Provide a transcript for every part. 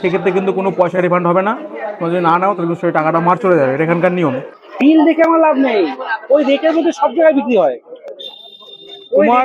সেক্ষেত্রে কিন্তু কোনো পয়সা রিফান্ড হবে না। যদি না নাও তাহলে সেই টাকাটা মার চলে যাবে। এখানকার নিয়ম। তিল দেখে আমার লাভ নেই। ওই রেটের মধ্যে সব জায়গায় বিক্রি হয়। তোমার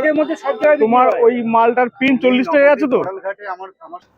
তোমার ওই মালটার পিন চল্লিশ টাকা আছে তো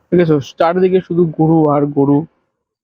ঠিক আছে চারদিকে শুধু গরু আর গরু।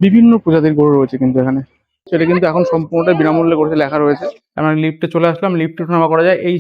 বিভিন্ন প্রজাতির গরু রয়েছে কিন্তু এখানে। সেটা কিন্তু এখন সম্পূর্ণটা বিনামূল্যে করেছে লেখা রয়েছে। আমরা লিফটে চলে আসলাম, লিফটে ওঠানামা করা যায়। এই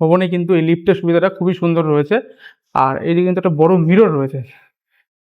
ভবনে কিন্তু এই লিফটের সুবিধাটা খুবই সুন্দর রয়েছে। আর এইদিকে কিন্তু একটা বড় মিরর রয়েছে,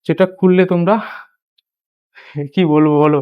যেটা খুললে তোমরা, কি বলব বলো?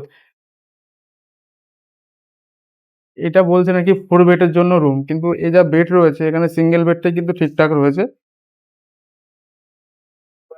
এটা বলছে নাকি ফোর বেডের জন্য রুম কিন্তু এ যা বেড রয়েছে, এখানে সিঙ্গেল বেডটাই কিন্তু ঠিকঠাক রয়েছে।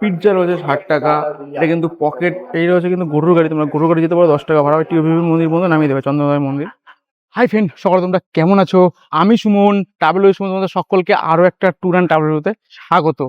পিৎজা রয়েছে ষাট টাকা, এটা কিন্তু পকেট, এই রয়েছে কিন্তু গরুর গাড়ি, তোমরা গরুর গাড়ি যেতে পারো, দশ টাকা ভাড়া। টিউবি মন্দির পর্যন্ত নামিয়ে দেবে চন্দ্রদয় মন্দির। হাই ফ্রেন্ড সকালে তোমরা কেমন আছো? আমি সুমন ট্রাভেল সুমন, তোমাদের সকলকে আরও একটা ট্যুর অ্যান্ড ট্রাভেলতে স্বাগত।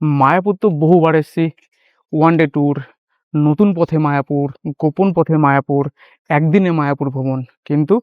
মায়াপুর তো বহুবার এসেছি ওয়ান ডে ট্যুর নতুন পথে মায়াপুর, গোপন পথে মায়াপুর একদিনে মায়াপুর ভ্রমণ। কিন্তু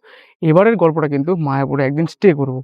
এবারের গল্পটা কিন্তু মায়াপুরে একদিন স্টে করব।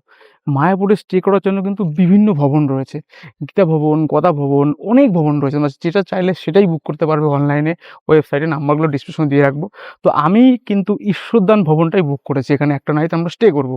মায়াপুরে স্টে করার জন্য কিন্তু বিভিন্ন ভবন রয়েছে। গীতা ভবন, গদা ভবন, অনেক ভবন রয়েছে। তোমরা যেটা চাইলে সেটাই বুক করতে পারবে অনলাইনে ওয়েবসাইটে নাম্বারগুলো ডিসক্রিপশনে দিয়ে রাখব। তো আমি কিন্তু ঈশ্বরদান ভবনটাই বুক করেছি। এখানে একটা নাইট আমরা স্টে করব।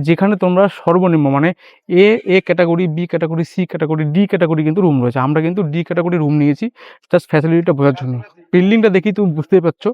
যেখানে তোমরা সর্বনিম্ন মানে এ A category B category C category D category কিন্তু রুম রয়েছে। আমরা কিন্তু ডি ক্যাটাগরি রুম নিয়েছি। জাস্ট ফ্যাসিলিটিটা বোঝার জন্য। বিল্ডিংটা দেখি তুমি বুঝতেই পারছ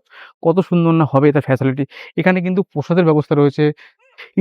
কত সুন্দর না হবে এটা ফ্যাসিলিটি এখানে কিন্তু প্রসাদের ব্যবস্থা রয়েছে।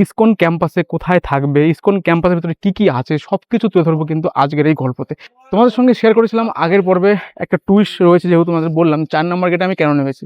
ইসকন ক্যাম্পাসে কোথায় থাকবে? ইসকন ক্যাম্পাসের ভিতরে কী কী আছে? সব কিছু তুলে ধরবো কিন্তু আজকের এই গল্পতে। তোমাদের সঙ্গে শেয়ার করেছিলাম আগের পর্বে একটা টুইস্ট রয়েছে যেহেতু তোমাদের বললাম, চার নম্বর গেটে আমি কেন নেমেছি?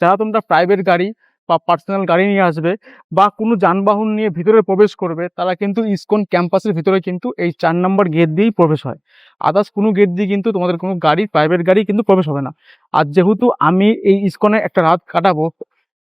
যারা তোমরা প্রাইভেট গাড়ি বা পার্সোনাল গাড়ি নিয়ে আসবে বা কোনো যানবাহন নিয়ে ভিতরে প্রবেশ করবে, তারা কিন্তু ইসকন ক্যাম্পাসের ভিতরে কিন্তু এই চার নম্বর গেট দিয়েই প্রবেশ হয়। আদার্স কোনো গেট দিয়ে কিন্তু তোমাদের কোনো গাড়ি প্রাইভেট গাড়ি কিন্তু প্রবেশ হবে না। আর যেহেতু আমি এই ইসকনে একটা রাত কাটাবো,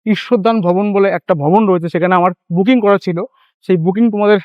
ঈশ্বরদান ভবন বলে একটা ভবন রয়েছে, সেখানে আমার বুকিং করা ছিল, সেই বুকিং তোমাদের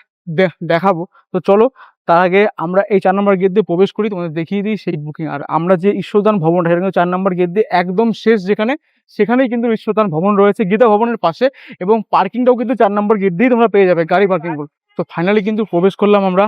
দেখাবো। তো চলো তার আগে আমরা এই চার নম্বর গেট দিয়ে প্রবেশ করি, তোমাদের দেখিয়ে দিই সেই বুকিং আর আমরা যে ঈশ্বরদান ভবনটা সেটা কিন্তু চার নম্বর গেট দিয়ে একদম শেষ যেখানে, সেখানেই কিন্তু ঈশ্বরদান ভবন রয়েছে, গীতা ভবনের পাশে। এবং পার্কিংটাও কিন্তু চার নম্বর গেট দিয়েই তোমরা পেয়ে যাবে গাড়ি পার্কিং তো ফাইনালি কিন্তু প্রবেশ করলাম আমরা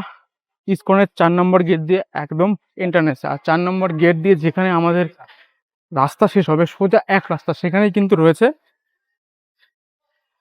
ইসকনের চার নম্বর গেট দিয়ে একদম এন্টারনেসে আর চার নম্বর গেট দিয়ে যেখানে আমাদের রাস্তা শেষ হবে, সোজা এক রাস্তা, সেখানেই কিন্তু রয়েছে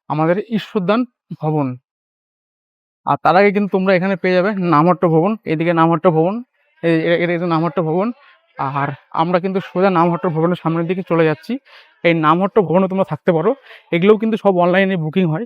আমাদের ঈশ্বরদান ভবন। আর তার আগে কিন্তু তোমরা এখানে পেয়ে যাবে নামহট্ট ভবন। এদিকে নামহট্ট ভবন এটা কিন্তু নামহট্ট ভবন। আর আমরা কিন্তু সোজা নামহট্ট ভবনের সামনের দিকে চলে যাচ্ছি। এই নামহট্ট ভবনে তোমরা থাকতে পারো। এগুলোও কিন্তু সব অনলাইনে বুকিং হয়।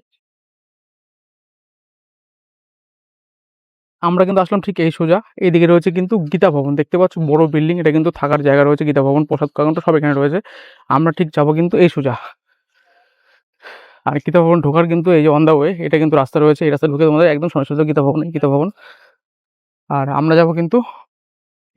আমরা কিন্তু আসলাম ঠিক এই সোজা। এদিকে রয়েছে কিন্তু গীতা ভবন। দেখতে পাচ্ছ, বড় বিল্ডিং এটা কিন্তু থাকার জায়গা রয়েছে গীতা ভবন, প্রসাদ কাকান্ত সব এখানে রয়েছে। আমরা ঠিক যাব কিন্তু এই সোজা। আর গীতা ভবন ঢোকার কিন্তু এই যে অন দা ওয়ে এটা কিন্তু রাস্তা রয়েছে, এই রাস্তা ঢুকে তোমাদের একদম সরাসরি গীতা ভবন গীতা ভবন। আর আমরা যাব কিন্তু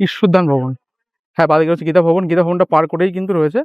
ঈশ্বরদান ভবন। হ্যাঁ বাদিকে হচ্ছে গীতা ভবন গীতা ভবনটা পার করেই কিন্তু রয়েছে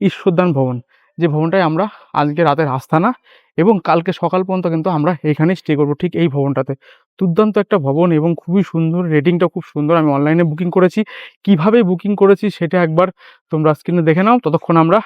ঈশ্বরদান ভবন। যে ভবনটায় আমরা আজকে রাতের আস্থানা এবং কালকে সকাল পর্যন্ত কিন্তু আমরা এখানেই স্টে করব ঠিক এই ভবনটাতে। দুর্দান্ত একটা ভবন এবং খুবই সুন্দর রেটিংটা খুব সুন্দর। আমি অনলাইনে বুকিং করেছি। কীভাবে বুকিং করেছি সেটা একবার তোমরা স্ক্রিনে দেখে নাও। ততক্ষণ আমরা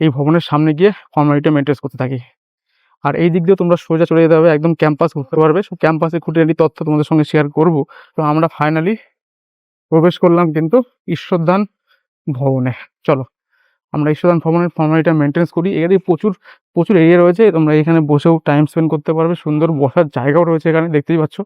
এই ভবনের সামনে গিয়ে ফর্মালিটি মেনটেন করতে থাকি। আর এই দিক দিয়ে তোমরা সোজা চলে যেতে হবে, একদম ক্যাম্পাস ঘুরতে পারবে। সব ক্যাম্পাসে খুঁটিনাটি তথ্য তোমাদের সঙ্গে শেয়ার করব। তো আমরা ফাইনালি প্রবেশ করলাম কিন্তু ঈশ্বরদান ভবনে। চলো, আমরা ঈশ্বরদান ভবনের ফর্মালিটা মেনটেন্স করি। এখানে প্রচুর প্রচুর এরিয়া রয়েছে। তোমরা এখানে বসেও টাইম স্পেন্ড করতে পারবে। সুন্দর বসার জায়গাও রয়েছে এখানে, দেখতেই পাচ্ছ।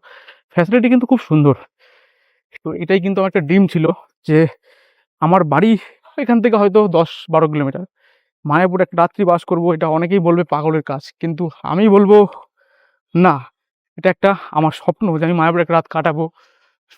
ফ্যাসিলিটি কিন্তু খুব সুন্দর। তো এটাই কিন্তু আমার একটা ড্রিম ছিল যে আমার বাড়ি এখান থেকে হয়তো দশ বারো কিলোমিটার। মায়াপুর একটা রাত্রি বাস করব, এটা অনেকেই বলবে পাগলের কাজ। কিন্তু আমি বলব, না, এটা একটা আমার স্বপ্ন যে আমি মায়াপুর একটা রাত কাটাবো,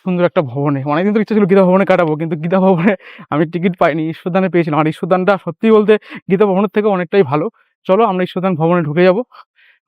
সুন্দর একটা ভবনে। অনেকদিন তো ইচ্ছা ছিল গীতা ভবনে কাটাবো, কিন্তু গীতা ভবনে আমি টিকিট পাইনি, ঈশ্বরদানে পেয়েছিলাম। আর ঈশ্বরদানটা সত্যি বলতে গীতা ভবনের থেকে অনেকটাই ভালো। চলো, আমরা ঈশ্বরদান ভবনে ঢুকে যাব।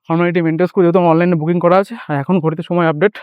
ফর্মালিটি মেনটেন্স করে, যেহেতু অনলাইনে বুকিং করা আছে, আর এখন ঘড়িতে সময় আপডেট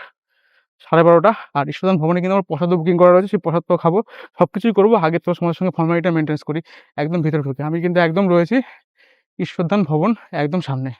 সাড়ে বারোটা। আর ঈশ্বরদান ভবনে কিন্তু আমার প্রসাদও বুকিং করা রয়েছে, সেই প্রসাদটাও খাব। সব কিছুই করব, আগে তো সময়ের সঙ্গে ফর্মালিটা মেনটেন্স করি, একদম ভিতরে ঢুকে। আমি কিন্তু একদম রয়েছি ঈশ্বরদান ভবন একদম সামনে।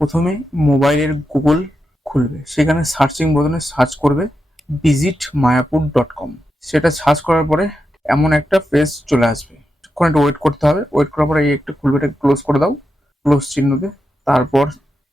প্রথমে মোবাইলের গুগল খুলবে, সেখানে সার্চিং বোতামে সার্চ করবে ভিজিট মায়াপুর ডট কম সেটা সার্চ করার পরে এমন একটা পেজ চলে আসবে। কিছুক্ষণ একটু ওয়েট করতে হবে ওয়েট করার পরে এই একটু খুলবে এটা ক্লোজ করে দাও ক্লোজ চিহ্ন দিয়ে তারপর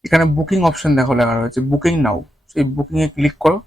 এখানে বুকিং অপশন দেখো লেখা রয়েছে বুকিং নাও সেই বুকিংয়ে ক্লিক করো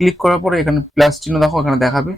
ক্লিক করার পরে এখানে প্লাস চিহ্ন দেখো, এখানে দেখাবে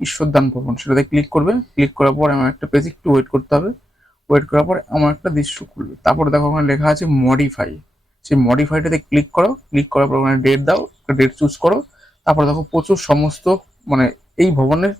ঈশ্বরদান ভবন। সেটাতে ক্লিক করবে। ক্লিক করার পর আমার একটা পেজ একটু ওয়েট করতে হবে। ওয়েট করার পর আমার একটা দৃশ্য খুলবে। তারপরে দেখো ওখানে লেখা আছে মডিফাই সেই মডিফাইটাতে ক্লিক করো। ক্লিক করার পর ওখানে ডেট দাও, একটা ডেট চুজ করো। তারপরে দেখো প্রচুর সমস্ত মানে এই ভবনের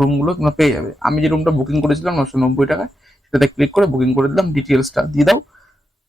রুমগুলো তোমরা পেয়ে যাবে। আমি যে রুমটা বুকিং করেছিলাম নশো নব্বই টাকায়, সেটাতে ক্লিক করে বুকিং করে দিলাম ডিটেলসটা দিয়ে দাও।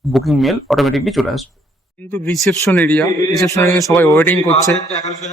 বুকিং মেল অটোমেটিকলি চলে আসবে। কিন্তু রিসেপশন এরিয়া রিসেপশন এরিয়া সবাই ওয়েটিং করছে।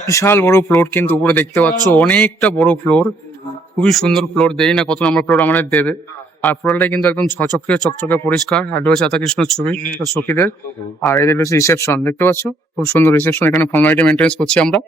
বিশাল বড় ফ্লোর কিন্তু উপরে দেখতে পাচ্ছ অনেকটা বড় ফ্লোর খুবই সুন্দর ফ্লোর দেরি না কত নম্বর ফ্লোর আমাদের দেবে। আর ফ্লোরটা কিন্তু একদম ছচকে চকচকে পরিষ্কার। আর রয়েছে রাধাকৃষ্ণর ছবি সখীদের। আর এদের রয়েছে রিসেপশন দেখতে পাচ্ছ? খুব সুন্দর রিসেপশন এখানে ফর্মালিটি মেনটেন্স করছি আমরা।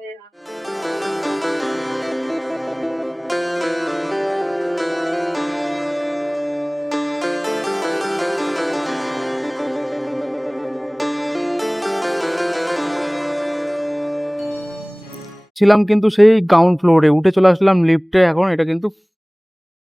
ছিলাম কিন্তু সেই গ্রাউন্ড ফ্লোরে উঠে চলে আসলাম লিফটে এখন এটা কিন্তু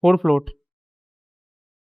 ফোর ফ্লোর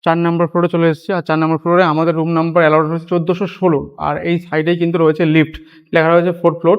চার নম্বর ফ্লোরে চলে এসেছি। আর চার নম্বর ফ্লোরে আমাদের রুম নাম্বার অ্যালাউড হয়েছে চোদ্দোশো ষোলো। আর এই সাইডেই কিন্তু রয়েছে লিফট লেখা রয়েছে ফোর ফ্লোর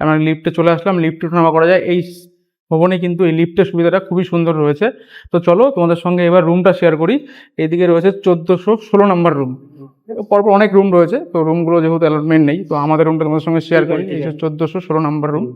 আমরা লিফটে চলে আসলাম। লিফটে নামা করা যায়। এই ভবনে কিন্তু এই লিফটের সুবিধাটা খুবই সুন্দর রয়েছে। তো চলো তোমাদের সঙ্গে এবার রুমটা শেয়ার করি। এইদিকে রয়েছে চোদ্দোশো ষোলো নম্বর রুম পরপর অনেক রুম রয়েছে, তো রুমগুলো যেহেতু অ্যালটমেন্ট নেই, তো আমাদের রুমটা তোমাদের সঙ্গে শেয়ার করি, এই চোদ্দোশো ষোলো নাম্বার রুম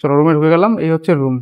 চলো রুমে ঢুকে গেলাম, এই হচ্ছে রুম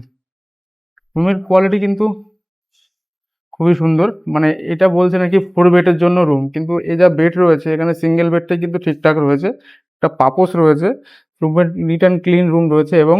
রুমের কোয়ালিটি কিন্তু খুবই সুন্দর মানে এটা বলছে নাকি ফোর বেডের জন্য রুম কিন্তু এই যা বেড রয়েছে, এখানে সিঙ্গেল বেডটাই কিন্তু ঠিকঠাক রয়েছে, একটা পাপোস রয়েছে রুমের নিট অ্যান্ড ক্লিন রুম রয়েছে, এবং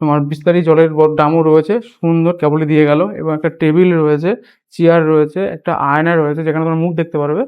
তোমার বিস্তারি জলের ডামও রয়েছে, সুন্দর কেবলি দিয়ে গেল, এবং একটা টেবিল রয়েছে চেয়ার রয়েছে, একটা আয়না রয়েছে, যেখানে তোমার মুখ দেখতে পারবে।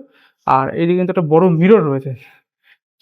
আর এইদিকে কিন্তু একটা বড় মিরর রয়েছে।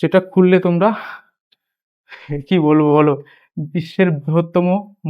যেটা খুললে তোমরা, কি বলব বলো, বিশ্বের বৃহত্তম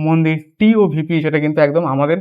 মন্দির টি ও ভিপি সেটা কিন্তু একদম আমাদের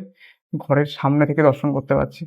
ঘরের সামনে থেকে দর্শন করতে পারছি।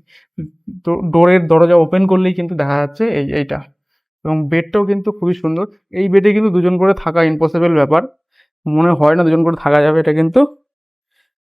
তো ডোরের দরজা ওপেন করলেই কিন্তু দেখা যাচ্ছে এই, এইটা। এবং বেডটাও কিন্তু খুবই সুন্দর। এই বেডে কিন্তু দুজন করে থাকা ইম্পসিবল ব্যাপার। মনে হয় না দুজন করে থাকা যাবে, এটা কিন্তু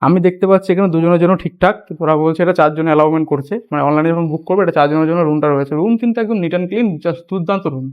আমি দেখতে পাচ্ছি এখানে দুজনের জন্য ঠিকঠাক। ওরা বলছে এটা চারজন অ্যালাউমেন্ট করছে। মানে অনলাইনে যখন বুক করবে, এটা চারজনের জন্য রুমটা রয়েছে। রুম কিন্তু একদম নিট অ্যান্ড ক্লিন জাস্ট দুর্দান্ত রুম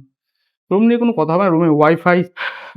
রুম নিয়ে কোনো কথা হবে না রুমে ওয়াইফাই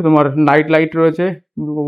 তোমার নাইট লাইট রয়েছে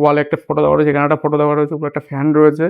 ওয়ালে একটা ফটো দেওয়া রয়েছে এখানে একটা ফটো দেওয়া রয়েছে, উপরে একটা ফ্যান রয়েছে,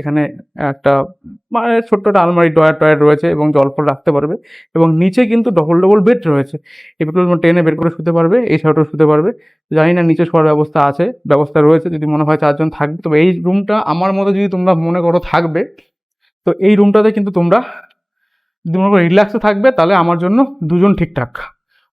এখানে একটা মানে ছোট্ট একটা আলমারি ডয়ার টয়ার রয়েছে এবং জল ফল রাখতে পারবে এবং নিচে কিন্তু ডবল ডবল বেড রয়েছে। এই বেডগুলো টেনে বের করে শুতে পারবে, এই সাইডেও শুতে পারবে। জানি না নিচে শোয়ার ব্যবস্থা আছে, ব্যবস্থা রয়েছে, যদি মনে হয় চারজন থাকবে, তবে এই রুমটা আমার মতো যদি তোমরা মনে করো থাকবে, তো এই রুমটাতে কিন্তু তোমরা যদি মনে করো রিল্যাক্সে থাকবে, তাহলে আমার জন্য দুজন ঠিকঠাক।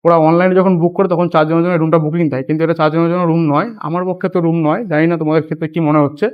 ওরা অনলাইনে যখন বুক করে তখন চারজনের জন্য রুমটা বুকিং দেয়। কিন্তু এটা চারজনের জন্য রুম নয়, আমার পক্ষে তো রুম নয়, জানি না তোমাদের ক্ষেত্রে কি মনে হচ্ছে।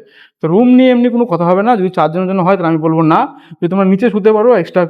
তো রুম নিয়ে এমনি কোনো কথা হবে না, যদি চারজনের জন্য হয় তাহলে আমি বলব না। যদি তোমরা নিচে শুতে পারো এক্সট্রা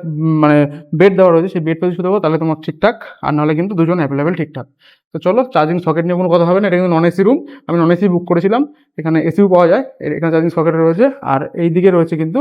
মানে বেড দেওয়া রয়েছে, সেই বেড পেতে শুতে পারো, তাহলে তোমার ঠিকঠাক। আর নাহলে কিন্তু দুজন অ্যাভেলেবেল ঠিকঠাক। তো চলো, চার্জিং সকেট নিয়ে কোনো কথা হবে না, এটা কিন্তু নন এসি রুম আমি নন এসি বুক করেছিলাম, এখানে এসিও পাওয়া যায়, এখানে চার্জিং সকেট রয়েছে, আর এই দিকে রয়েছে কিন্তু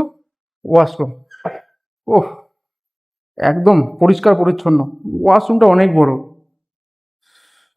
ওয়াশরুম ওহ একদম পরিষ্কার পরিচ্ছন্ন। ওয়াশরুমটা অনেক বড়।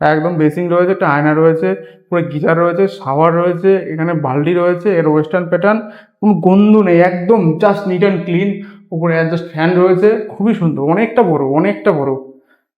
একদম বেসিং রয়েছে একটা আয়না রয়েছে, পুরো গিজার রয়েছে, শাওয়ার রয়েছে, এখানে বালতি রয়েছে, এর ওয়েস্টার্ন প্যাটার্ন, কোনো গন্ধ নেই, একদম জাস্ট নিট অ্যান্ড ক্লিন উপরে জাস্ট ফ্যান রয়েছে, খুবই সুন্দর, অনেকটা বড় অনেকটা বড়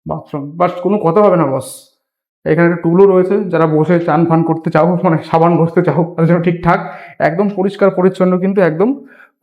বাথরুম বাট কোনো কথা হবে না বস এখানে একটা টুলও রয়েছে, যারা বসে চান ফান করতে চাও মানে সাবান ঘষতে চাও, তাদের জন্য ঠিকঠাক, একদম পরিষ্কার পরিচ্ছন্ন, কিন্তু একদম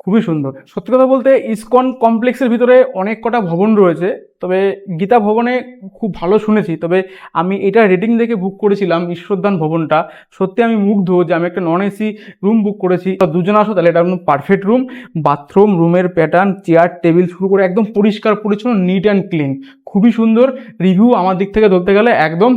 খুবই সুন্দর। সত্যি কথা বলতে ইসকন কমপ্লেক্সের ভিতরে অনেক কটা ভবন রয়েছে, তবে গীতা ভবনে খুব ভালো শুনেছি। তবে আমি এটা রেটিং দেখে বুক করেছিলাম ঈশ্বরদান ভবনটা। সত্যি আমি মুগ্ধ যে আমি একটা নন এসি রুম বুক করেছি দুজন আসো, তাহলে এটা একদম পারফেক্ট রুম বাথরুম রুমের প্যাটার্ন চেয়ার টেবিল শুরু করে একদম পরিষ্কার, পরিচ্ছন্ন নিট অ্যান্ড ক্লিন খুবই সুন্দর। রিভিউ আমার দিক থেকে ধরতে গেলে একদম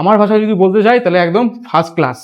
আমার ভাষায় যদি বলতে চাই, তাহলে একদম ফার্স্ট ক্লাস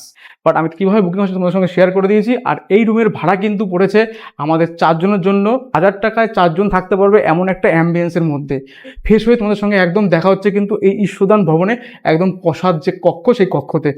বাট আমি কীভাবে বুকিং হচ্ছে তোমাদের সঙ্গে শেয়ার করে দিয়েছি, আর এই রুমের ভাড়া কিন্তু পড়েছে আমাদের চারজনের জন্য। হাজার টাকায় চারজন থাকতে পারবে এমন একটা অ্যাম্বিয়েন্সের মধ্যে। ফ্রেশ হয়ে তোমাদের সঙ্গে একদম দেখা হচ্ছে কিন্তু এই ঈশ্বরদান ভবনে একদম প্রসাদ যে কক্ষ, সেই কক্ষতে।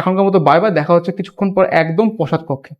এখনকার মতো বাই দেখা হচ্ছে কিছুক্ষণ পর একদম প্রসাদ কক্ষে।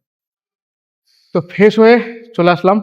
তো ফ্রেশ হয়ে চলে আসলাম।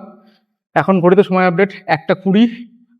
এখন ঘড়িতে সময় আপডেট একটা কুড়ি।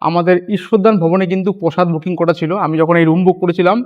আমাদের ঈশ্বরদান ভবনে কিন্তু প্রসাদ বুকিং করা ছিল। আমি যখন এই রুম বুক করেছিলাম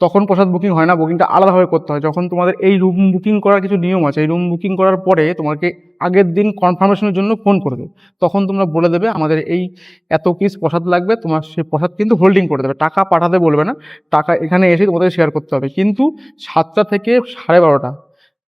তখন প্রসাদ বুকিং হয় না বুকিংটা আলাদাভাবে করতে হয়। যখন তোমাদের এই রুম বুকিং করার কিছু নিয়ম আছে, এই রুম বুকিং করার পরে তোমাকে আগের দিন কনফার্মেশনের জন্য ফোন করে করবে তখন তোমরা বলে দেবে, আমাদের এই এত পিস প্রসাদ লাগবে, তোমার সেই প্রসাদ কিন্তু হোল্ডিং করে দেবে। টাকা পাঠাতে বলবে না, টাকা এখানে এসে তোমাদের শেয়ার করতে হবে। কিন্তু সাতটা থেকে সাড়ে বারোটা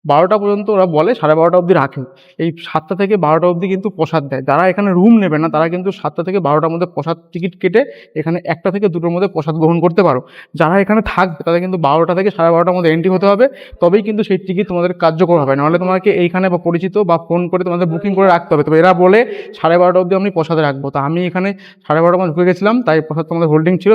বারোটা পর্যন্ত ওরা বলে, সাড়ে বারোটা অবধি রাখে। এই সাতটা থেকে বারোটা অবধি কিন্তু প্রসাদ দেয়। যারা এখানে রুম নেবে না, তারা কিন্তু সাতটা থেকে বারোটার মধ্যে প্রসাদ টিকিট কেটে এখানে একটা থেকে দুটোর মধ্যে প্রসাদ গ্রহণ করতে পারো। যারা এখানে থাকবে, তাদের কিন্তু বারোটা থেকে সাড়ে বারোটার মধ্যে এন্ট্রি হতে হবে। তবেই কিন্তু সেই টিকিট তোমাদের কার্যকর হবে। নাহলে তোমাকে এইখানে বা পরিচিত বা ফোন করে তোমাদের বুকিং করে রাখতে হবে। তবে এরা বলে, সাড়ে বারোটা অবধি আমি প্রসাদে রাখব। তো আমি এখানে সাড়ে বারোটার মধ্যে ঢুকে গেছিলাম, তাই প্রসাদ তোমাদের হোল্ডিং ছিল।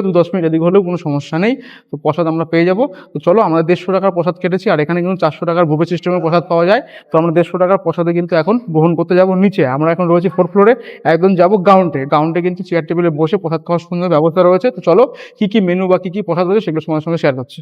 দু দশ মিনিট এদিক হলেও কোনো সমস্যা নেই। তো প্রসাদ আমরা পেয়ে যাব। তো চলো, আমরা দেড়শো টাকার প্রসাদ কেটেছি, আর এখানে কিন্তু চারশো টাকার বুফে সিস্টেমের প্রসাদ পাওয়া যায়। তো আমরা দেড়শো টাকার প্রসাদে কিন্তু এখন গ্রহণ করতে যাব নিচে। আমরা এখন রয়েছি ফোর্থ ফ্লোরে একদম যাব গ্রাউন্ডে গ্রাউন্ডে কিন্তু চেয়ার টেবিলে বসে প্রসাদ খাওয়ার সুন্দর ব্যবস্থা রয়েছে। তো চলো, কি কি মেনু বা কি কি প্রসাদ রয়েছে সেগুলো সময়ের সঙ্গে শেয়ার করছি।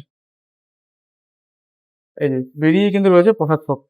এই যে, বেরিয়ে কিন্তু রয়েছে প্রসাদ কক্ষ।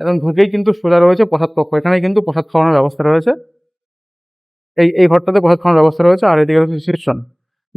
একদম ঢুকেই কিন্তু সোজা রয়েছে প্রসাদ কক্ষ। এখানে কিন্তু প্রসাদ খাওয়ানোর ব্যবস্থা রয়েছে। এই এই ঘরটাতে প্রসাদ খাওয়ানোর ব্যবস্থা রয়েছে আর এদিকে রয়েছে রিসেপশন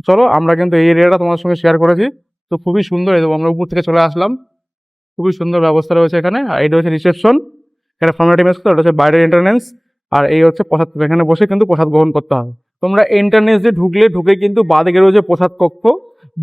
চলো, আমরা কিন্তু এই এরিয়াটা তোমার সঙ্গে শেয়ার করেছি। তো খুবই সুন্দর আমরা উপর থেকে চলে আসলাম। খুবই সুন্দর ব্যবস্থা রয়েছে এখানে। আর এটা হচ্ছে রিসেপশন। এখানে ফর্মালিটি মেস ওটা হচ্ছে বাইরের এন্টারনেন্স আর এই হচ্ছে প্রসাদ, এখানে বসে কিন্তু প্রসাদ গ্রহণ করতে হবে তোমরা এন্টারনেন্স দিয়ে ঢুকলে, ঢুকে কিন্তু বাদিকে রয়েছে প্রসাদ কক্ষ।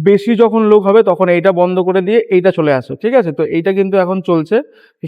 বেশি যখন লোক হবে, তখন এইটা বন্ধ করে দিয়ে এইটা চলে আসো, ঠিক আছে? তো এইটা কিন্তু এখন চলছে।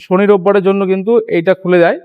শনি রোববারের জন্য কিন্তু এইটা খুলে যায়।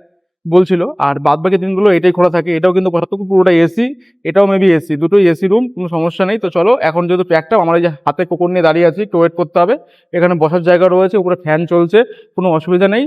বলছিল, আর বাদ বাকি দিনগুলো এটাই খোলা থাকে। এটাও কিন্তু কক্ষ পুরোটা এসি এটাও মেবি এসি দুটোই এসি রুম কোনো সমস্যা নেই। তো চলো, এখন যেহেতু প্যাকটা আমার যে হাতে কোকর নিয়ে দাঁড়িয়ে আছি, একটু ওয়েট করতে হবে। এখানে বসার জায়গা রয়েছে, উপরে ফ্যান চলছে, কোনো অসুবিধা নেই।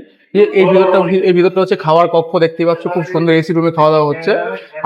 এই ভিতরটা এই ভিতরটা হচ্ছে খাওয়ার কক্ষ দেখতেই পাচ্ছ, খুব সুন্দর এসি রুমে খাওয়া দাওয়া হচ্ছে।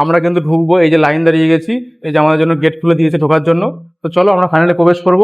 আমরা কিন্তু ঢুকবো, এই যে লাইন দাঁড়িয়ে গেছি, এই যে আমাদের জন্য গেট খুলে দিয়েছে ঢোকার জন্য। তো চলো, আমরা ফাইনালি প্রবেশ করব।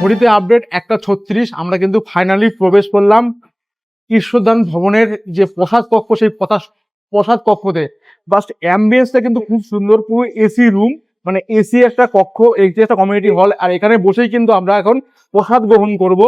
ঘড়িতে আপডেট একটা ছত্রিশ, আমরা কিন্তু ফাইনালি প্রবেশ করলাম ঈশ্বরদান ভবনের যে প্রসাদ কক্ষ, সেই প্রসাদ কক্ষতে। জাস্ট অ্যাম্বিয়েন্সটা কিন্তু খুব সুন্দর, পুরো এসি রুম মানে এসি একটা কক্ষ এটি একটা কমিউনিটি হল আর এখানে বসেই কিন্তু আমরা এখন প্রসাদ গ্রহণ করব।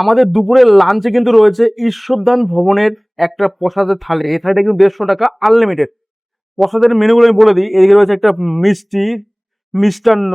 আমাদের দুপুরের লাঞ্চে কিন্তু রয়েছে ঈশ্বরদান ভবনের একটা প্রসাদের থালি। এই থালিটা কিন্তু দেড়শো টাকা আনলিমিটেড প্রসাদের মেনুগুলো আমি বলে দিই। এদিকে রয়েছে একটা মিষ্টি, মিষ্টান্ন,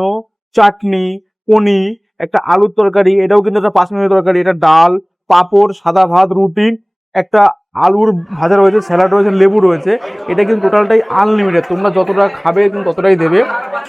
চাটনি, পনির একটা আলুর তরকারি, এটাও কিন্তু একটা পাঁচ মিনিটের তরকারি, এটা ডাল, পাঁপড়, সাদা ভাত, রুটি, একটা আলুর ভাজা রয়েছে, স্যালাড রয়েছে, লেবু রয়েছে, এটা কিন্তু টোটালটাই আনলিমিটেড তোমরা যতটা খাবে কিন্তু ততটাই দেবে।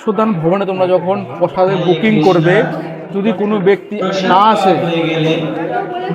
সুদান ভবনে তোমরা যখন প্রসাদের বুকিং করবে, যদি কোনো ব্যক্তি না আসে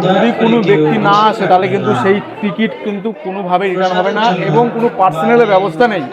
যদি কোনো ব্যক্তি না আসে তাহলে কিন্তু সেই টিকিট কিন্তু কোনোভাবে রিটার্ন হবে না এবং কোনো পার্সোনালের ব্যবস্থা নেই।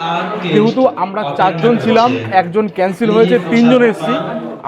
যেহেতু আমরা চারজন ছিলাম একজন ক্যান্সেল হয়েছে তিনজন এসেছি।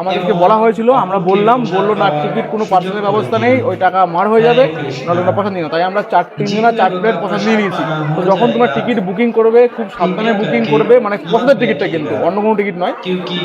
আমাদেরকে বলা হয়েছিল আমরা বললাম বলল না টিকিট কোনো পার্সোনাল ব্যবস্থা নেই ওই টাকা মার হয়ে যাবে নাহলে ওটা পয়সা নিও। তাই আমরা চার তিনজনা চার প্লেট পয়সা নিয়ে নিয়েছি। তো যখন তোমরা টিকিট বুকিং করবে খুব সাবধানে বুকিং করবে মানে পছন্দের টিকিটটা কিন্তু অন্য কোনো টিকিট নয়।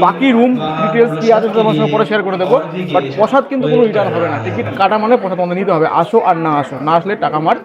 বাকি রুম ডিটেলস কি আছে তোমার সঙ্গে পরে শেয়ার করে দেবো। বাট প্রসাদ কিন্তু কোনো রিটার্ন হবে না। টিকিট কাটা মানে প্রসাদ তোমাদের নিতে হবে। আসো আর না আসো। না আসলে টাকা মার।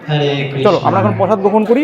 চলো আমরা এখন প্রসাদ গ্রহণ করি।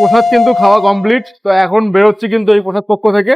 প্রসাদ কিন্তু খাওয়া কমপ্লিট তো এখন বেরোচ্ছি কিন্তু এই প্রসাদ পক্ষ থেকে।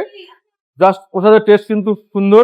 জাস্ট প্রসাদের টেস্ট কিন্তু সুন্দর।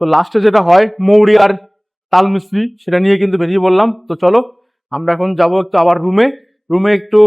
তো লাস্টে যেটা হয় মৌরি আর তাল মিস্ত্রি সেটা নিয়ে কিন্তু বেরিয়ে বললাম তো চলো আমরা এখন যাব একটু আবার রুমে রুমে একটু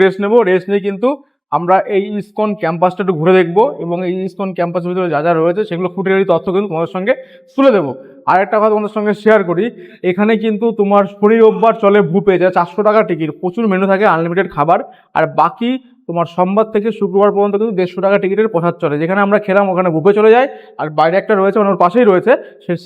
রেস্ট নেব। রেস্ট নিয়ে কিন্তু আমরা এই ইসকন ক্যাম্পাসটা একটু ঘুরে দেখব এবং এই ইসকন ক্যাম্পাসের ভিতরে যা যা রয়েছে সেগুলো খুঁটিনাটি তথ্য কিন্তু তোমাদের সঙ্গে তুলে দেবো। আর একটা কথা তোমাদের সঙ্গে শেয়ার করি, এখানে কিন্তু তোমার শনি রোববার চলে বুপে যা চারশো টাকা টিকিট প্রচুর মেনু থাকে আনলিমিটেড খাবার। আর বাকি তোমার সোমবার থেকে শুক্রবার পর্যন্ত কিন্তু দেড়শো টাকা টিকিটের প্রসাদ চলে। যেখানে আমরা খেলাম ওখানে বুপে চলে যায় আর বাইরে একটা রয়েছে ওনার পাশেই রয়েছে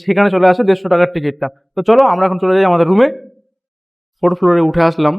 সেখানে চলে আসে দেড়শো টাকার টিকিটটা তো চলো আমরা এখন চলে যাই আমাদের রুমে ফোর্থ ফ্লোরে উঠে আসলাম।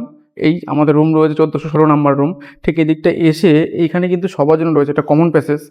এই আমাদের রুম রয়েছে চোদ্দোশো ষোলো নাম্বার রুম ঠিক এই দিকটা এসে এইখানে কিন্তু সবার জন্য রয়েছে একটা কমন প্যাসেজ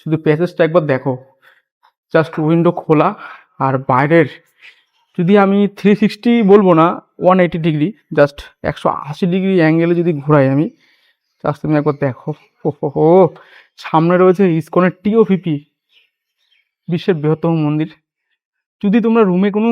শুধু প্যাসেজটা একবার দেখো। জাস্ট উইন্ডো খোলা। আর বাইরের, যদি আমি থ্রি সিক্সটি বলব না ওয়ান এইটি ডিগ্রি জাস্ট একশো আশি ডিগ্রি অ্যাঙ্গেলে যদি ঘোরাই আমি জাস্ট তুমি একবার দেখো। ও সামনে রয়েছে ইসকনের টিওপিপি বিশ্বের বৃহত্তম মন্দির। যদি তোমরা রুমে কোনো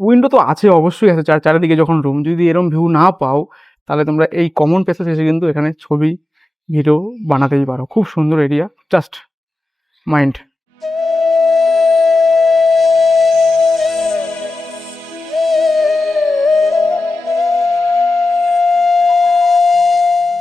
উইন্ডো তো আছে অবশ্যই আছে, চার, চারিদিকে যখন রুম যদি এরম ভিউ না পাও, তাহলে তোমরা এই কমন প্লেসে এসে কিন্তু এখানে ছবি ভিডিও বানাতেই পারো। খুব সুন্দর এরিয়া জাস্ট মাইন্ড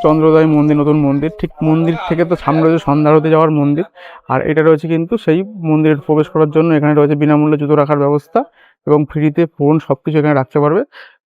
চন্দ্রোদয় মন্দির, নতুন মন্দির। ঠিক মন্দির থেকে তো সামনে রয়েছে সন্ধ্যা আরতি যাওয়ার মন্দির। আর এটা রয়েছে কিন্তু সেই মন্দিরে প্রবেশ করার জন্য। এখানে রয়েছে বিনামূল্যে জুতো রাখার ব্যবস্থা এবং ফ্রিতে ফোন সব কিছু এখানে রাখতে পারবে।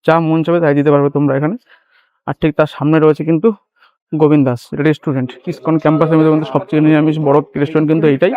যা মন চাবে তাই দিতে পারবে তোমরা এখানে। আর ঠিক তার সামনে রয়েছে কিন্তু গোবিন্দ দাস রেস্টুরেন্ট ইসকন ক্যাম্পাসের মধ্যে সবচেয়ে নিরামিষ বড় রেস্টুরেন্ট কিন্তু এইটাই।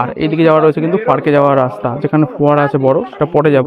আর এইদিকে যাওয়া রয়েছে কিন্তু পার্কে যাওয়ার রাস্তা। যেখানে ফোয়ারা আছে বড়, সেটা পরে যাব।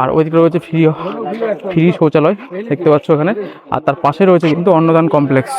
আর ওইদিকে রয়েছে ফ্রি ফ্রি শৌচালয়, দেখতে পাচ্ছ এখানে। আর তার পাশে রয়েছে কিন্তু অন্নদান কমপ্লেক্স।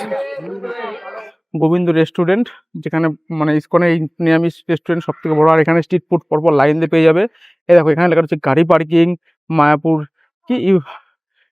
গোবিন্দ রেস্টুরেন্ট, যেখানে মানে ইসকনে এই নিরামিষ রেস্টুরেন্ট সব থেকে বড়। আর এখানে স্ট্রিট ফুড পরপর লাইন দিয়ে পেয়ে যাবে। এই দেখো, এখানে লেখা হচ্ছে গাড়ি পার্কিং, মায়াপুর কি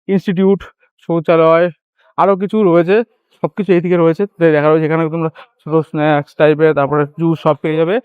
ইনস্টিটিউট, শৌচালয় আরও কিছু রয়েছে। সব কিছু এইদিকে রয়েছে। দেখা রয়েছে এখানে তোমরা ছোটো স্ন্যাক্স টাইপের তারপরে জুস সব পেয়ে যাবে।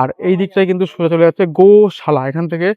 আর এই দিকটায় কিন্তু সোজা চলে যাচ্ছে গোশালা। এখান থেকে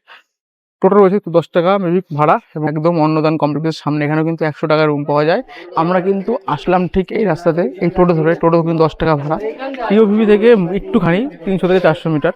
টোটো রয়েছে দশ টাকা মেবি ভাড়া এবং একদম অন্নদান কমপ্লেক্সের সামনে। এখানেও কিন্তু একশো টাকা রুম পাওয়া যায়। আমরা কিন্তু আসলাম ঠিক এই রাস্তাতে, এই টোটো ধরে। টোটো কিন্তু দশ টাকা ভাড়া। ইউভিভি থেকে একটুখানি, তিনশো থেকে চারশো মিটার।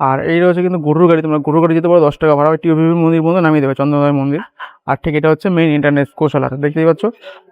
আর এই রয়েছে কিন্তু গরুর গাড়ি, তোমরা গরুর গাড়ি যেতে পারো, দশ টাকা ভাড়া। টিওভিভি মন্দির মধ্যে নামিয়ে দেবে চন্দ্রদয় মন্দির। আর ঠিক এটা হচ্ছে মেইন ইন্টারনেট গোশালা দেখতেই পাচ্ছ?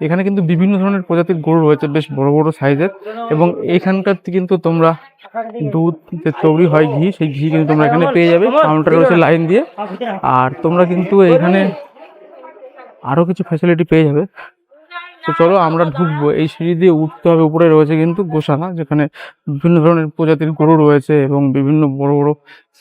এখানে কিন্তু বিভিন্ন ধরনের প্রজাতির গরু রয়েছে, বেশ বড় বড় সাইজের। এবং এখানকার কিন্তু তোমরা দুধ যে তৈরি হয় ঘি, সেই ঘি কিন্তু তোমরা এখানে পেয়ে যাবে। কাউন্টার রয়েছে লাইন দিয়ে। আর তোমরা কিন্তু এখানে আরও কিছু ফ্যাসিলিটি পেয়ে যাবে। তো চলো আমরা ঢুকবো। এই সিঁড়ি দিয়ে উঠতে হবে। উপরে রয়েছে কিন্তু গোশালা, যেখানে বিভিন্ন ধরনের প্রজাতির গরু রয়েছে এবং বিভিন্ন বড় বড়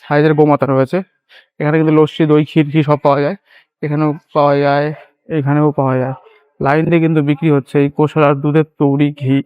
সাইজের গোমাতা রয়েছে। এখানে কিন্তু লস্যি, দই, ক্ষীর, ঘি সব পাওয়া যায়। এখানেও পাওয়া যায়, এখানেও পাওয়া যায়। লাইন দিয়ে কিন্তু বিক্রি হচ্ছে এই গোশালার দুধের তৈরি ঘি।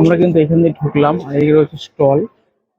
আমরা কিন্তু এখান দিয়ে ঢুকলাম। আর এই রয়েছে স্টল।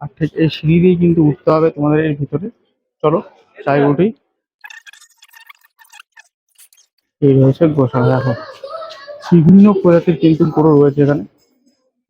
আর ঠিক এই সিঁড়ি দিয়ে কিন্তু উঠতে হবে তোমাদের এর ভিতরে। চলো, চাই উঠি এই রয়েছে গোশালা দেখো, বিভিন্ন প্রজাতির কিন্তু গরু রয়েছে এখানে।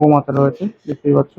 গোমাতা রয়েছে, দেখতেই পাচ্ছ।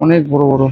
অনেক বড় বড়,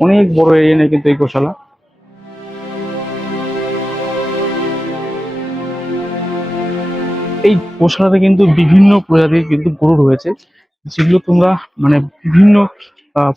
অনেক বড় এরিয়া নেই কিন্তু এই গোশালা। এই গোশালাতে কিন্তু বিভিন্ন প্রজাতির কিন্তু গরু রয়েছে, যেগুলো তোমরা মানে বিভিন্ন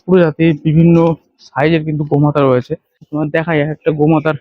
প্রজাতির বিভিন্ন সাইজের কিন্তু গোমাতা রয়েছে। তোমার দেখায় একটা গোমাতার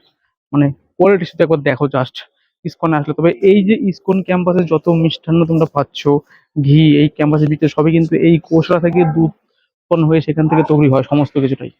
মানে কোয়ালিটি সেটা একবার দেখো জাস্ট ইস্কন আসলে। তবে এই যে ইস্কন ক্যাম্পাসে যত মিষ্টান্ন তোমরা পাচ্ছ, ঘি, এই ক্যাম্পাসের ভিতরে সবই কিন্তু এই কোষরা থেকে দুধ উৎপন্ন হয়ে সেখান থেকে তৈরি হয়, সমস্ত কিছুটাই।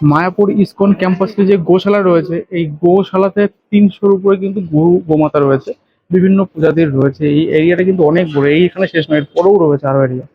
মায়াপুর ইসকন ক্যাম্পাসে যে গোশালা রয়েছে, এই গোশালাতে তিনশোর উপরে কিন্তু গরু, গোমাতা রয়েছে। বিভিন্ন প্রজাতির রয়েছে। এই এরিয়াটা কিন্তু অনেক বড়। এইখানে শেষ নয় পরেও রয়েছে আরও এরিয়া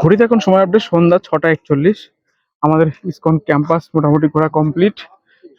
ঘড়িতে এখন সময় আপডেট সন্ধ্যা ছটা একচল্লিশ। আমাদের ইসকন ক্যাম্পাস মোটামুটি ঘোরা কমপ্লিট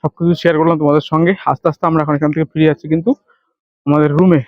সবকিছু শেয়ার করলাম তোমাদের সঙ্গে। আস্তে আস্তে আমরা এখন এখান থেকে ফিরে যাচ্ছি কিন্তু আমাদের রুমে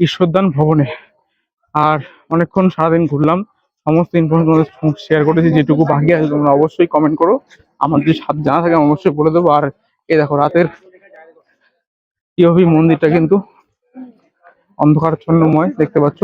ঈশ্বরদান ভবনে। আর অনেকক্ষণ সারাদিন ঘুরলাম। সমস্ত ইনফরমেশন তোমাদের শেয়ার করেছি, যেটুকু বাকি আছে তোমরা অবশ্যই কমেন্ট করো। আমার যদি সাথ জানা থাকে, আমি অবশ্যই বলে দেবো। আর এ দেখো, রাতের টিওভি মন্দিরটা কিন্তু অন্ধকারচ্ছন্নময়, দেখতে পাচ্ছ।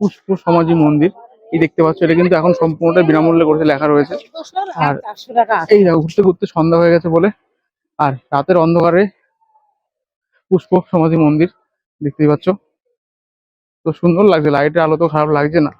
পুষ্প সমাজি মন্দির, এই দেখতে পাচ্ছ, এটা কিন্তু এখন সম্পূর্ণটা বিনামূল্যে করেছে, লেখা রয়েছে। আর এই দেখো, ঘুরতে ঘুরতে সন্ধ্যা হয়ে গেছে বলে। আর রাতের অন্ধকারে পুষ্প সমাধি মন্দির, দেখতেই পাচ্ছ। সুন্দর লাগছে, লাইটের আলো তো খারাপ লাগছে না।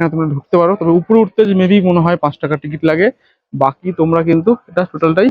হ্যাঁ তোমরা ঢুকতে পারো, তবে উপরে উঠতে মেবি মনে হয় পাঁচ টাকার টিকিট লাগে। বাকি তোমরা কিন্তু এটা টোটালটাই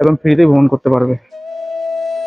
এবং ফ্রিতে ভ্রমণ করতে পারবে।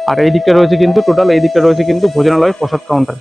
আর এই দিকটা রয়েছে কিন্তু টোটাল এই দিকটা রয়েছে কিন্তু ভোজনালয় প্রসাদ কাউন্টার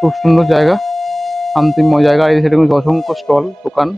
খুব সুন্দর জায়গা, শান্তিময় জায়গা, এই সেটা কিন্তু অসংখ্য স্টল দোকান।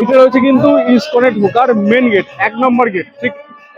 এটা রয়েছে কিন্তু ইসকনে ঢোকার মেন গেট এক নম্বর গেট ঠিক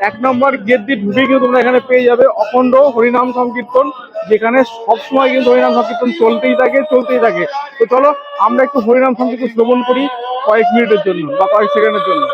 এক নম্বর গেট দিয়ে ঢুকে কিন্তু তোমরা এখানে পেয়ে যাবে অখণ্ড হরিনাম সংকীর্তন, যেখানে সবসময় কিন্তু হরিনাম সংকীর্তন চলতেই থাকে চলতেই থাকে। তো চলো, আমরা একটু হরিনাম সংকীর্তন শ্রবণ করি কয়েক মিনিটের জন্য বা কয়েক সেকেন্ডের জন্য।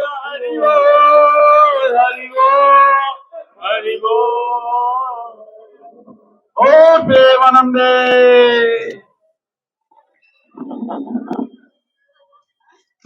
প্রেমানন্দে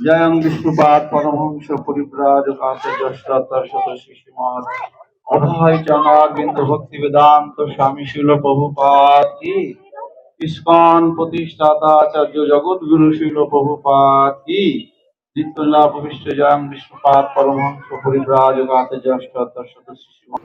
জয়ং বিষ্ণুপাদ পরমহংস পরিব্রাজ যষ্টাত্তর শত শিশুমাত অভয় চনার বিন্দু ভক্তি বেদান্ত স্বামী শিল প্রভুপাদ কি ইস্কন প্রতিষ্ঠাতা আচার্য জগৎগুরু শিল প্রভুপাদ কি নিত্যল্লাভ ভবিষ্য জয়ং বিষ্ণুপাদ পরমহংস পরিব্রাজ যষ্টাত্তর শত শিশুমাত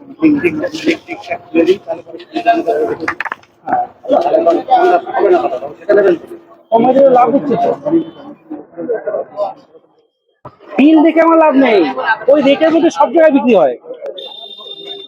দিলে লাভ হচ্ছে তো। বিল দেখে আমার লাভ নেই। ওই রেটের মধ্যে সব জায়গায় বিক্রি হয়।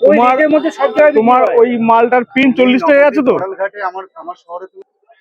ওই তোমার- রেটের মধ্যে সব জায়গায় তোমার ওই মালটার পিন চল্লিশ টাকা আছে তো?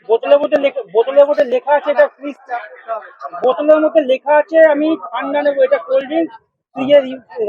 বোতলের মধ্যে লেখা বোতলের মধ্যে লেখা আছে এটা ফ্রিজ বোতলের মধ্যে লেখা আছে আমি ঠান্ডা নেব এটা কোল্ড ড্রিঙ্কস ফ্রিজে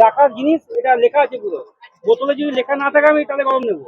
রাখার জিনিস এটা লেখা আছে পুরো। বোতলে যদি লেখা না থাকে আমি তাহলে গরম নেব।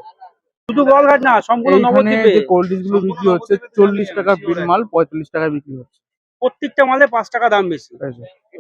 শুধু বলঘাট না সম্পূর্ণ নবদ্বীপে। কোল্ড ড্রিঙ্কসগুলো বিক্রি হচ্ছে চল্লিশ টাকা বিল মাল পঁয়তাল্লিশ টাকা বিক্রি হচ্ছে। প্রত্যেকটা মালে পাঁচ টাকা দাম বেশি।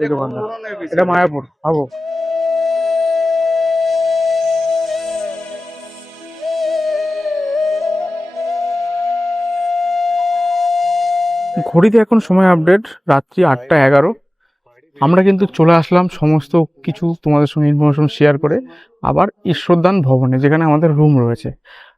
এই দোকানটা এটা মায়াপুর ভাবো ঘড়িতে এখন সময় আপডেট রাত্রি আটটা এগারো। আমরা কিন্তু চলে আসলাম সমস্ত কিছু তোমাদের সঙ্গে ইনফরমেশন শেয়ার করে আবার ঈশ্বরদান ভবনে যেখানে আমাদের রুম রয়েছে।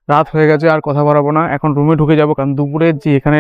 রাত হয়ে গেছে, আর কথা বাড়াবো না। এখন রুমে ঢুকে যাব, কারণ দুপুরে যে এখানে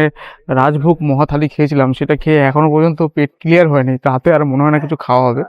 রাজভোগ মহাথালি খেয়েছিলাম, সেটা খেয়ে এখনও পর্যন্ত পেট ক্লিয়ার হয়নি। রাতে আর মনে হয় না কিছু খাওয়া হবে।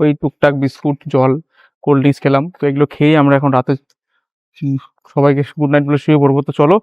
ওই টুকটাক বিস্কুট, জল কোল্ড ড্রিঙ্কস খেলাম। তো এগুলো খেয়েই আমরা এখন রাতে সবাইকে গুড নাইট বলে শুয়ে পড়ব। তো চলো,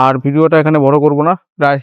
আর ভিডিওটা এখানে বড় করব না। প্রায়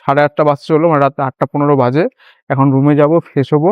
সাড়ে আটটা বাজছে চলো মানে রাত আটটা পনেরো বাজে। এখন রুমে যাব ফ্রেশ হব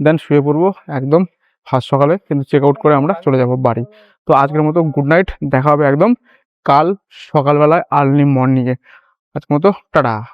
দেন শুয়ে পড়ব একদম ফার্স্ট সকালে। কিন্তু চেক আউট করে আমরা চলে যাব বাড়ি। তো আজকের মতো গুড নাইট দেখা হবে একদম কাল সকালবেলায় আর্লি মর্নিংয়ে। আজকের মতো tata.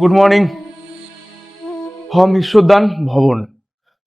Good morning. From Ishwardan Bhavan.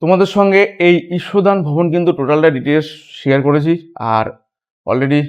তোমাদের সঙ্গে এই ঈশ্বরদান ভবন কিন্তু টোটালটা ডিটেলস শেয়ার করেছি। আর অলরেডি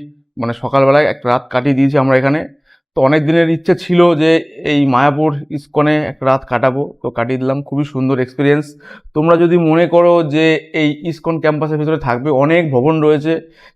মানে সকালবেলায় একটা রাত কাটিয়ে দিয়েছি আমরা এখানে। তো অনেক দিনের ইচ্ছে ছিল যে এই মায়াপুর ইস্কনে একটা রাত কাটাবো। তো কাটিয়ে দিলাম, খুবই সুন্দর এক্সপিরিয়েন্স তোমরা যদি মনে করো যে এই ইস্কন ক্যাম্পাসের ভিতরে থাকবে অনেক ভবন রয়েছে,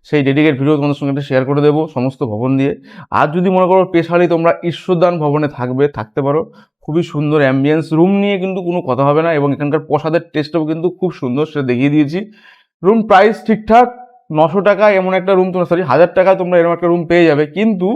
সেই ডেডিকেট ভিডিও তোমাদের সঙ্গে একটা শেয়ার করে দেবো সমস্ত ভবন দিয়ে। আর যদি মনে করো স্পেশালি তোমরা ঈশ্বরদান ভবনে থাকবে, থাকতে পারো খুবই সুন্দর অ্যাম্বিয়েন্স রুম নিয়ে কিন্তু কোনো কথা হবে না এবং এখানকার প্রসাদের টেস্টও কিন্তু খুব সুন্দর, সেটা দেখিয়ে দিয়েছি। রুম প্রাইস ঠিকঠাক নশো টাকা এমন একটা রুম তোমরা সরি হাজার টাকা তোমরা এরকম একটা রুম পেয়ে যাবে। কিন্তু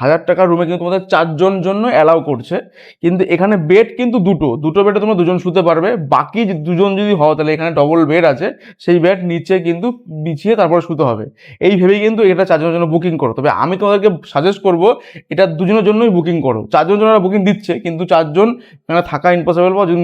হাজার টাকার রুমে কিন্তু তোমাদের চারজন জন্য অ্যালাউ করছে। কিন্তু এখানে বেড কিন্তু দুটো। দুটো বেডে তোমরা দুজন শুতে পারবে। বাকি দুজন যদি হও, তাহলে এখানে ডবল বেড আছে। সেই বেড নিচে কিন্তু বিছিয়ে তারপরে শুতে হবে। এই ভেবেই কিন্তু এটা চারজনের জন্য বুকিং করো। তবে আমি তোমাদেরকে সাজেস্ট করব, এটা দুজনের জন্যই বুকিং করো। চারজন জনের বুকিং দিচ্ছে, কিন্তু চারজন এখানে থাকা ইম্পসিবল বা যদি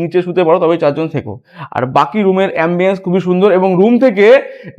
নিচে শুতে পারো তবে চারজন থেকো। আর বাকি রুমের অ্যাম্বিয়েন্স খুবই সুন্দর এবং রুম থেকে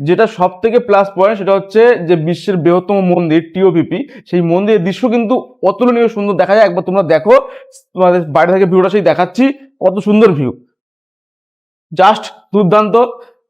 যেটা সব থেকে প্লাস পয়েন্ট সেটা হচ্ছে যে বিশ্বের বৃহত্তম মন্দির টিওপিপি সেই মন্দিরের দৃশ্য কিন্তু অতুলনীয় সুন্দর দেখা যায়। একবার তোমরা দেখো, তোমাদের বাইরে থেকে ভিউটা সেই দেখাচ্ছি, কত সুন্দর ভিউ জাস্ট দুর্দান্ত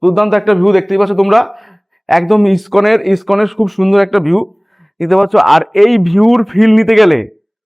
দুর্দান্ত একটা ভিউ দেখতেই পাচ্ছ তোমরা। একদম ইস্কনের ইস্কনের খুব সুন্দর একটা ভিউ নিতে পারছ? আর এই ভিউর ফিল নিতে গেলে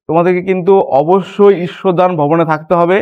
তোমাদেরকে কিন্তু অবশ্যই ঈশ্বরদান ভবনে থাকতে হবে।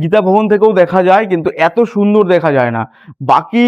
গীতা ভবন থেকেও দেখা যায়, কিন্তু এত সুন্দর দেখা যায় না। বাকি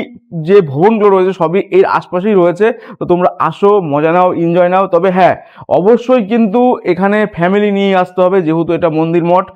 যে ভবনগুলো রয়েছে, সবই এর আশপাশেই রয়েছে। তো তোমরা আসো, মজা নাও এনজয় নাও। তবে হ্যাঁ অবশ্যই কিন্তু এখানে ফ্যামিলি নিয়ে আসতে হবে, যেহেতু এটা মন্দির মঠ।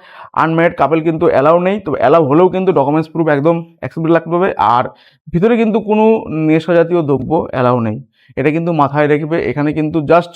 আনম্যারিড কাপেল কিন্তু অ্যালাউ নেই, তো অ্যালাউ হলেও কিন্তু ডকুমেন্টস প্রুফ একদম অ্যাক্সেপ্ট রাখতে হবে। আর ভিতরে কিন্তু কোনো নেশা জাতীয় দ্রব্য অ্যালাউ নেই। এটা কিন্তু মাথায় রাখবে এখানে কিন্তু জাস্ট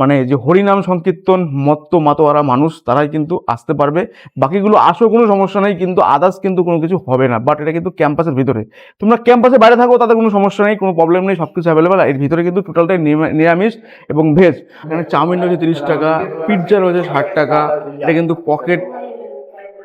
মানে যে হরিনাম সংকীর্তন, মত্ত মাতোয়ারা মানুষ, তারাই কিন্তু আসতে পারবে। বাকিগুলো আসো, কোনো সমস্যা নেই, কিন্তু আদার্স কিন্তু কোনো কিছু হবে না। বাট এটা কিন্তু ক্যাম্পাসের ভিতরে। তোমরা ক্যাম্পাসের বাইরে থাকো তাদের কোনো সমস্যা নেই, কোনো প্রবলেম নেই সব কিছু অ্যাভেলেবেল এর ভিতরে কিন্তু টোটালটাই নিরামিষ এবং ভেজ এখানে চাউমিন রয়েছে তিরিশ টাকা পিৎজা রয়েছে ষাট টাকা। এটা কিন্তু পকেট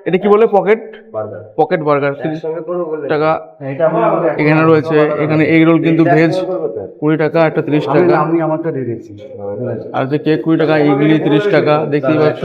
এটা কি বলে? পকেট পকেট বার্গার তিরিশ টাকা। এখানে রয়েছে এখানে এগ রোল কিন্তু ভেজ কুড়ি টাকা একটা তিরিশ টাকা। আর যে কেক কুড়ি টাকা ইডলি তিরিশ টাকা। দেখতেই পাচ্ছ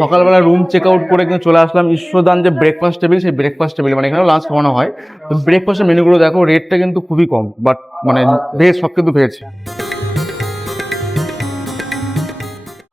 সকালবেলা রুম চেক আউট করে কিন্তু চলে আসলাম। ঈশ্বরদান যে ব্রেকফাস্ট টেবিল সেই ব্রেকফাস্ট টেবিল মানে এখানে লাঞ্চ খাওয়ানো হয়। তো ব্রেকফাস্টের মেনুগুলো দেখো রেটটা কিন্তু খুবই কম বাট মানে ভেজ সব কিন্তু ভেজ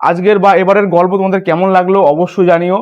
আজকের বা এবারের গল্প তোমাদের কেমন লাগল অবশ্যই জানিও।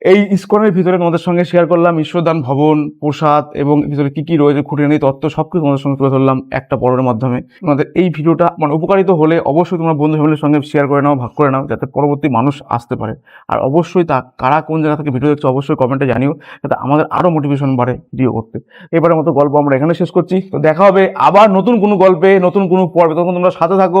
এই ইস্কনের ভিতরে তোমাদের সঙ্গে শেয়ার করলাম ঈশ্বরদান ভবন, প্রসাদ এবং ভিতরে কি কি রয়েছে, খুঁটিনাটি তত্ত্ব সব কিছু তোমাদের সঙ্গে তুলে ধরলাম একটা পর্বের মাধ্যমে। তোমাদের এই ভিডিওটা মানে উপকারিত হলে অবশ্যই তোমরা বন্ধু ফ্যামিলির সঙ্গে শেয়ার করে নাও, ভাগ করে নাও, যাতে পরবর্তী মানুষ আসতে পারে। আর অবশ্যই তা কারা কোন জায়গা থেকে ভিডিও দেখছ অবশ্যই কমেন্টে জানিও, যাতে আমাদের আরও মোটিভেশন বাড়ে ভিডিও করতে। এবারের মতো গল্প আমরা এখানে শেষ করছি। তো দেখা হবে আবার নতুন কোনো গল্পে, নতুন কোনো পর্বে। তখন তোমরা সাথে থাকো,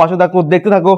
পাশে থাকো, দেখতে থাকো।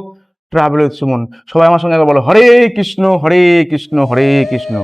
ট্রাভেল সুমন সবাই আমার সঙ্গে বলো হরে কৃষ্ণ হরে কৃষ্ণ হরে কৃষ্ণ।